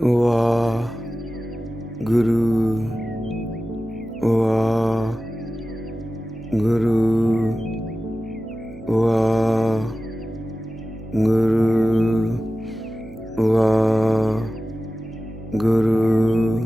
ਵਾਹ ਗੁਰੂ ਵਾਹ ਗੁਰੂ ਵਾਹ ਗੁਰੂ ਵਾਹ ਗੁਰੂ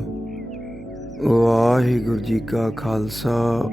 ਵਾਹਿਗੁਰੂ ਜੀ ਕਾ ਖਾਲਸਾ,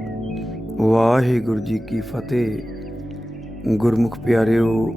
ਵਾਹਿਗੁਰੂ ਜੀ ਕੀ ਫਤਿਹ। ਗੁਰਮੁਖ ਪਿਆਰਿਓ,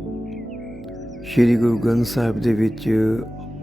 ਸ੍ਰੀ ਗੁਰੂ ਗ੍ਰੰਥ ਸਾਹਿਬ ਦੇ ਵਿੱਚ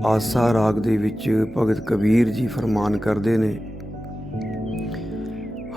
ਆਸਾ ਰਾਗ ਦੇ ਵਿੱਚ ਭਗਤ ਕਬੀਰ ਜੀ ਫਰਮਾਨ ਕਰਦੇ ਨੇ,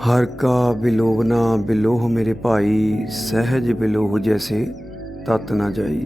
ਹਰ ਕਾ ਬਿਲੋਵਨਾ ਬਿਲੋਹ ਮੇਰੇ ਭਾਈ, ਸਹਿਜ ਬਿਲੋਹ ਜੈਸੇ ਤਤ ਨਾ ਜਾਈ।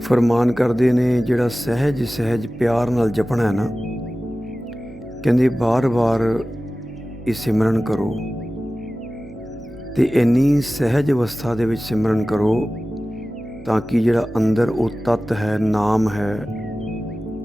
ਫਰਮਾਨ ਕਰਦੇ ਨੇ, ਜਿਹੜਾ ਸਹਿਜ ਸਹਿਜ ਪਿਆਰ ਨਾਲ ਜਪਣਾ ਹੈ ਨਾ, ਕਹਿੰਦੇ ਬਾਰ-ਬਾਰ ਇਹ ਸਿਮਰਨ ਕਰੋ, ਤੇ ਇੰਨੀ ਸਹਿਜ ਅਵਸਥਾ ਦੇ ਵਿੱਚ ਸਿਮਰਨ ਕਰੋ ਤਾਂ ਕਿ ਜਿਹੜਾ ਅੰਦਰ ਉਹ ਤਤ ਹੈ, ਨਾਮ ਹੈ,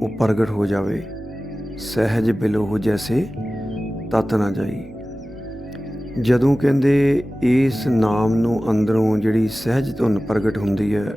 ਉਹ ਪ੍ਰਗਟ ਹੋ ਜਾਵੇ। ਸਹਿਜ ਬਿਲੋਹ ਜੈਸੇ ਤਤ ਨਾ ਜਾਈ। ਜਦੋਂ ਕਹਿੰਦੇ ਇਸ ਨਾਮ ਨੂੰ ਅੰਦਰੋਂ ਜਿਹੜੀ ਸਹਿਜ ਧੁਨ ਪ੍ਰਗਟ ਹੁੰਦੀ ਹੈ,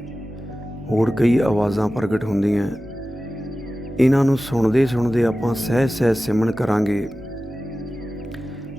ਹੋਰ ਕਈ ਆਵਾਜ਼ਾਂ ਪ੍ਰਗਟ ਹੁੰਦੀਆਂ ਇਹਨਾਂ ਨੂੰ ਸੁਣਦੇ ਸੁਣਦੇ ਆਪਾਂ ਸਹਿਜ ਸਹਿਜ ਸਿਮਰਨ ਕਰਾਂਗੇ।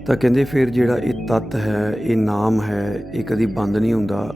ਤਾਂ ਕਹਿੰਦੇ ਫਿਰ ਜਿਹੜਾ ਇਹ ਤਤ ਹੈ, ਇਹ ਨਾਮ ਹੈ, ਇਹ ਕਦੀ ਬੰਦ ਨਹੀਂ ਹੁੰਦਾ,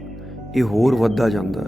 ਇਹ ਹੋਰ ਵੱਧਦਾ ਜਾਂਦਾ।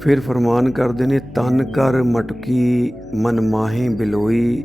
ਫਿਰ ਫਰਮਾਨ ਕਰਦੇ ਨੇ, ਤਨ ਕਰ ਮਟਕੀ ਮਨ ਮਾਹੇ ਬਿਲੋਈ,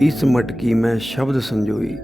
ਇਸ ਮਟਕੀ ਮੈਂ ਸ਼ਬਦ ਸੰਜੋਈ।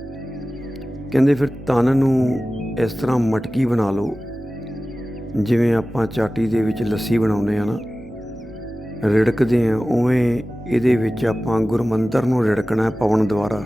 ਕਹਿੰਦੇ ਫਿਰ ਤਨ ਨੂੰ ਇਸ ਤਰ੍ਹਾਂ ਮਟਕੀ ਬਣਾ ਲਓ, ਜਿਵੇਂ ਆਪਾਂ ਚਾਟੀ ਦੇ ਵਿੱਚ ਲੱਸੀ ਬਣਾਉਂਦੇ ਆ ਨਾ, ਰਿੜਕਦੇ ਆ ਉਵੇਂ ਇਹਦੇ ਵਿੱਚ ਆਪਾਂ ਗੁਰਮੰਤਰ ਨੂੰ ਰਿੜਕਣਾ ਪਵਨ ਦੁਆਰਾ।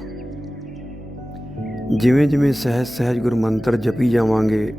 ਜਿਵੇਂ ਜਿਵੇਂ ਸਹਿਜ ਸਹਿਜ ਗੁਰਮੰਤਰ ਜਪੀ ਜਾਵਾਂਗੇ,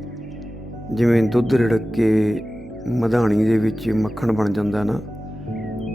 ਜਿਵੇਂ ਦੁੱਧ ਰਿੜਕ ਕੇ ਮਧਾਣੀ ਦੇ ਵਿੱਚ ਮੱਖਣ ਬਣ ਜਾਂਦਾ ਨਾ,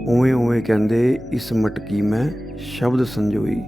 ਉਵੇਂ ਉਵੇਂ ਕਹਿੰਦੇ, ਇਸ ਮਟਕੀ ਮੈਂ ਸ਼ਬਦ ਸੰਜੋਈ।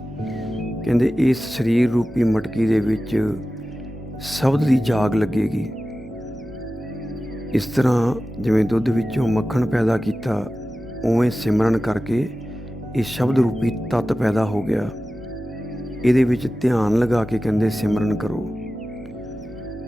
ਕਹਿੰਦੇ, ਇਸ ਸਰੀਰ ਰੂਪੀ ਮਟਕੀ ਦੇ ਵਿੱਚ ਸ਼ਬਦ ਦੀ ਜਾਗ ਲੱਗੇਗੀ। ਇਸ ਤਰ੍ਹਾਂ ਜਿਵੇਂ ਦੁੱਧ ਵਿੱਚੋਂ ਮੱਖਣ ਪੈਦਾ ਕੀਤਾ, ਉਵੇਂ ਸਿਮਰਨ ਕਰਕੇ ਇਹ ਸ਼ਬਦ ਰੂਪੀ ਤਤ ਪੈਦਾ ਹੋ ਗਿਆ। ਇਹਦੇ ਵਿੱਚ ਧਿਆਨ ਲਗਾ ਕੇ ਕਹਿੰਦੇ, ਸਿਮਰਨ ਕਰੋ।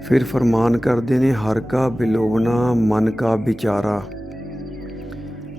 ਫਿਰ ਫਰਮਾਨ ਕਰਦੇ ਨੇ, ਹਰ ਕਾ ਬਿਲੋਵਨਾ, ਮਨ ਕਾ ਵਿਚਾਰਾ।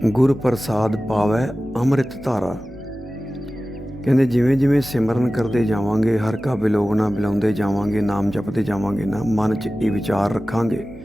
ਗੁਰ ਪ੍ਰਸਾਦ ਪਾਵੈ ਅੰਮ੍ਰਿਤ ਧਾਰਾ। ਕਹਿੰਦੇ, ਜਿਵੇਂ ਜਿਵੇਂ ਸਿਮਰਨ ਕਰਦੇ ਜਾਵਾਂਗੇ, ਹਰ ਕਾ ਬਿਲੋਵਨਾ ਬਿਲਾਉਂਦੇ ਜਾਵਾਂਗੇ, ਨਾਮ ਜਪਦੇ ਜਾਵਾਂਗੇ ਨਾ, ਮਨ 'ਚ ਇਹ ਵਿਚਾਰ ਰੱਖਾਂਗੇ।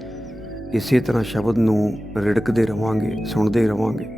ਇਸੇ ਤਰ੍ਹਾਂ ਸ਼ਬਦ ਨੂੰ ਰਿੜਕਦੇ ਰਵਾਂਗੇ, ਸੁਣਦੇ ਰਵਾਂਗੇ,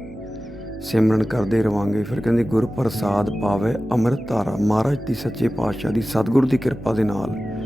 ਸਿਮਰਨ ਕਰਦੇ ਰਵਾਂਗੇ। ਫਿਰ ਕਹਿੰਦੇ ਗੁਰ ਪ੍ਰਸਾਦ ਪਾਵੇ ਅੰਮ੍ਰਿਤ ਧਾਰਾ। ਮਹਾਰਾਜ ਦੀ ਸੱਚੇ ਪਾਤਸ਼ਾਹ ਦੀ ਸਤਿਗੁਰ ਦੀ ਕਿਰਪਾ ਦੇ ਨਾਲ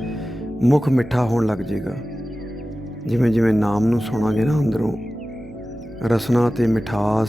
ਮੁਖ ਮਿੱਠਾ ਹੋਣ ਲੱਗ ਜਾਏਗਾ। ਜਿਵੇਂ ਜਿਵੇਂ ਨਾਮ ਨੂੰ ਸੁਣਾਂਗੇ ਨਾ ਅੰਦਰੋਂ, ਰਸਨਾ ਤੇ ਮਿਠਾਸ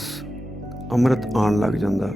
ਅੰਮ੍ਰਿਤ ਆਣ ਲੱਗ ਜਾਂਦਾ।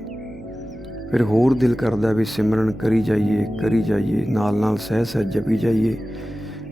ਫਿਰ ਹੋਰ ਦਿਲ ਕਰਦਾ ਵੀ ਸਿਮਰਨ ਕਰੀ ਜਾਈਏ ਕਰੀ ਜਾਈਏ ਨਾਲ ਨਾਲ ਸਹਿ ਸਹਿ ਜਪੀ ਜਾਈਏ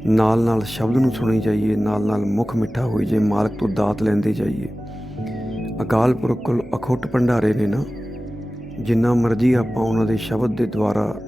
ਨਾਲ ਨਾਲ ਸ਼ਬਦ ਨੂੰ ਸੁਣੀ ਜਾਈਏ ਨਾਲ ਨਾਲ ਮੁਖ ਮਿੱਠਾ ਹੋਈ ਜੇ, ਮਾਲਕ ਤੋਂ ਦਾਤ ਲੈਂਦੇ ਜਾਈਏ। ਅਕਾਲ ਪੁਰਖ ਕੋਲ ਅਖੁੱਟ ਭੰਡਾਰੇ ਨੇ ਨਾ, ਜਿੰਨਾ ਮਰਜ਼ੀ ਆਪਾਂ ਉਹਨਾਂ ਦੇ ਸ਼ਬਦ ਦੇ ਦੁਆਰਾ,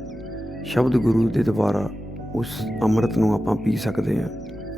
ਸ਼ਬਦ ਗੁਰੂ ਦੇ ਦੁਆਰਾ ਉਸ ਅੰਮ੍ਰਿਤ ਨੂੰ ਆਪਾਂ ਪੀ ਸਕਦੇ ਹਾਂ।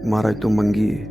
ਮਹਾਰਾਜ ਤੋਂ ਮੰਗੀਏ।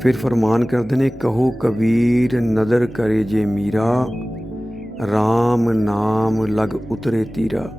ਫਿਰ ਫਰਮਾਨ ਕਰਦੇ ਨੇ, ਕਹੋ ਕਬੀਰ, ਨਦਰ ਕਰੇ ਜੇ ਮੀਰਾ RAM ਨਾਮ ਲਗ ਉਤਰੇ ਤੀਰਾ।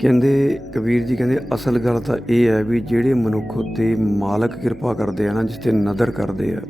ਕਹਿੰਦੇ, ਕਬੀਰ ਜੀ ਕਹਿੰਦੇ, ਅਸਲ ਗੱਲ ਤਾਂ ਇਹ ਹੈ ਵੀ ਜਿਹੜੇ ਮਨੁੱਖ ਉਤੇ ਮਾਲਕ ਕਿਰਪਾ ਕਰਦੇ ਆ ਨਾ, ਜਿਸ ਤੇ ਨਦਰ ਕਰਦੇ ਆ,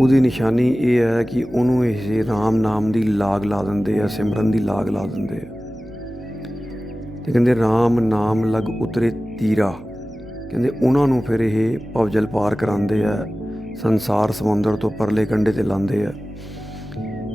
ਉਹਦੀ ਨਿਸ਼ਾਨੀ ਇਹ ਹੈ ਕਿ ਉਹਨੂੰ ਇਹ RAM ਨਾਮ ਦੀ ਲਾਗ ਲਾ ਦਿੰਦੇ ਆ, ਸਿਮਰਨ ਦੀ ਲਾਗ ਲਾ ਦਿੰਦੇ ਆ। ਤੇ ਕਹਿੰਦੇ RAM ਨਾਮ ਲਗ ਉਤਰੇ ਤੀਰਾ। ਕਹਿੰਦੇ, ਉਹਨਾਂ ਨੂੰ ਫਿਰ ਇਹ ਭਵਜਲ ਪਾਰ ਕਰਾਉਂਦੇ ਆ, ਸੰਸਾਰ ਸਮੁੰਦਰ ਤੋਂ ਪਰਲੇ ਕੰਢੇ ਤੇ ਲਾਉਂਦੇ ਆ।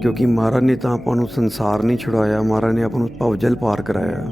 ਕਿਉਂਕਿ ਮਹਾਰਾਜ ਨੇ ਤਾਂ ਆਪਾਂ ਨੂੰ ਸੰਸਾਰ ਨਹੀਂ ਛੁਡਾਇਆ, ਮਹਾਰਾਜ ਨੇ ਆਪਾਂ ਨੂੰ ਭਵਜਲ ਪਾਰ ਕਰਾਇਆ।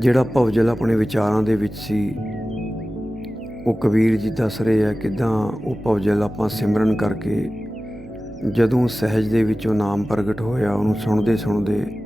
ਜਿਹੜਾ ਭਵਜਲ ਆਪਣੇ ਵਿਚਾਰਾਂ ਦੇ ਵਿੱਚ ਸੀ, ਉਹ ਕਬੀਰ ਜੀ ਦੱਸ ਰਹੇ ਆ ਕਿਦਾਂ ਉਹ ਭਵਜਲ ਆਪਾਂ ਸਿਮਰਨ ਕਰਕੇ ਜਦੋਂ ਸਹਿਜ ਦੇ ਵਿੱਚੋਂ ਨਾਮ ਪ੍ਰਗਟ ਹੋਇਆ, ਉਹਨੂੰ ਸੁਣਦੇ ਸੁਣਦੇ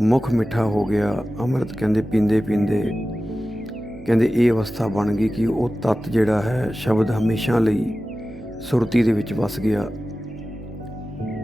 ਮੁਖ ਮਿੱਠਾ ਹੋ ਗਿਆ। ਅੰਮ੍ਰਿਤ ਕਹਿੰਦੇ ਪੀਂਦੇ ਪੀਂਦੇ। ਕਹਿੰਦੇ ਇਹ ਅਵਸਥਾ ਬਣ ਗਈ ਕਿ ਉਹ ਤਤ ਜਿਹੜਾ ਹੈ, ਸ਼ਬਦ ਹਮੇਸ਼ਾ ਲਈ ਸੁਰਤੀ ਦੇ ਵਿੱਚ ਵਸ ਗਿਆ।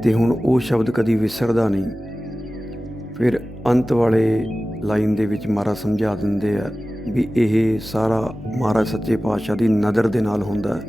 ਤੇ ਹੁਣ ਉਹ ਸ਼ਬਦ ਕਦੀ ਵਿਸਰਦਾ ਨਹੀਂ। ਫਿਰ ਅੰਤ ਵਾਲੇ ਲਾਈਨ ਦੇ ਵਿੱਚ ਮਹਾਰਾਜ ਸਮਝਾ ਦਿੰਦੇ ਆ ਵੀ ਇਹ ਸਾਰਾ ਮਹਾਰਾਜ ਸੱਚੇ ਪਾਤਸ਼ਾਹ ਦੀ ਨਜ਼ਰ ਦੇ ਨਾਲ ਹੁੰਦਾ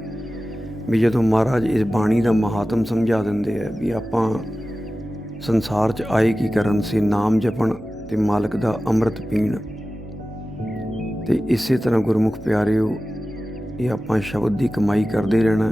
ਵੀ ਜਦੋਂ ਮਹਾਰਾਜ ਇਸ ਬਾਣੀ ਦਾ ਮਹਾਤਮ ਸਮਝਾ ਦਿੰਦੇ ਆ ਵੀ ਆਪਾਂ ਸੰਸਾਰ 'ਚ ਆਏ ਕੀ ਕਰਨ ਸੀ ਨਾਮ ਜਪਣ ਤੇ ਮਾਲਕ ਦਾ ਅੰਮ੍ਰਿਤ ਪੀਣ। ਤੇ ਇਸੇ ਤਰ੍ਹਾਂ ਗੁਰਮੁਖ ਪਿਆਰਿਓ, ਇਹ ਆਪਾਂ ਸ਼ਬਦ ਦੀ ਕਮਾਈ ਕਰਦੇ ਰਹਿਣਾ।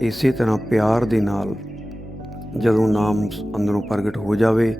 ਇਸੇ ਤਰ੍ਹਾਂ ਪਿਆਰ ਦੇ ਨਾਲ ਜਦੋਂ ਨਾਮ ਅੰਦਰੋਂ ਪ੍ਰਗਟ ਹੋ ਜਾਵੇ,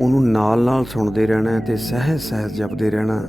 ਉਹਨੂੰ ਨਾਲ-ਨਾਲ ਸੁਣਦੇ ਰਹਿਣਾ ਹੈ ਤੇ ਸਹਿਜ ਸਹਿਜ ਜਪਦੇ ਰਹਿਣਾ।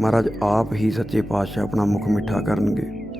ਮਹਾਰਾਜ ਆਪ ਹੀ ਸੱਚੇ ਪਾਤਸ਼ਾਹ ਆਪਣਾ ਮੁਖ ਮਿੱਠਾ ਕਰਨਗੇ।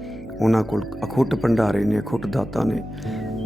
ਉਹਨਾਂ ਕੋਲ ਅਖੁੱਟ ਭੰਡਾਰੇ ਨੇ, ਅਖੁੱਟ ਦਾਤਾ ਨੇ।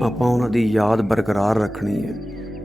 ਆਪਾਂ ਉਹਨਾਂ ਦੀ ਯਾਦ ਬਰਕਰਾਰ ਰੱਖਣੀ ਹੈ।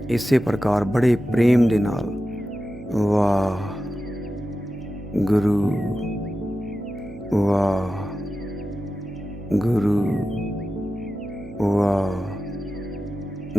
ਇਸੇ ਪ੍ਰਕਾਰ ਬੜੇ ਪ੍ਰੇਮ ਦੇ ਨਾਲ। ਵਾਹ, ਗੁਰੂ। ਵਾਹ ਗੁਰੂ। ਵਾਹ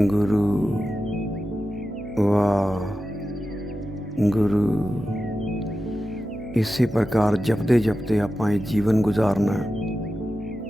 ਗੁਰੂ। ਵਾਹ, ਗੁਰੂ। ਇਸੇ ਪ੍ਰਕਾਰ ਜਪਦੇ ਜਪਦੇ ਆਪਾਂ ਇਹ ਜੀਵਨ ਗੁਜ਼ਾਰਨਾ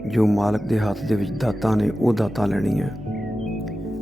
ਜੋ ਮਾਲਕ ਦੇ ਹੱਥ ਦੇ ਵਿੱਚ ਦਾਤਾਂ ਨੇ, ਉਹ ਦਾਤਾਂ ਲੈਣੀਆਂ।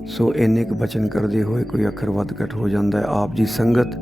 ਸੋ ਇੰਨੇ ਕੁ ਬਚਨ ਕਰਦੇ ਹੋਏ ਕੋਈ ਅੱਖਰ ਵੱਧ ਘਟ ਹੋ ਜਾਂਦਾ ਹੈ। ਆਪ ਜੀ ਸੰਗਤ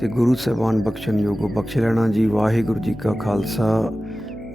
ਤੇ ਗੁਰੂ ਸਾਹਿਬਾਨ ਬਖਸ਼ਣ ਯੋਗੋ ਬਖਸ਼ ਲੈਣਾ ਜੀ। ਵਾਹਿਗੁਰੂ ਜੀ ਕਾ ਖਾਲਸਾ,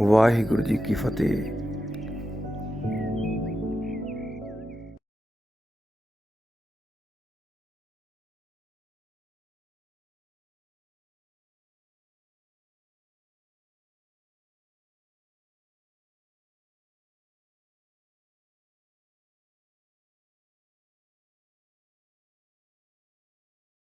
ਵਾਹਿਗੁਰੂ ਜੀ ਕੀ ਫਤਿਹ।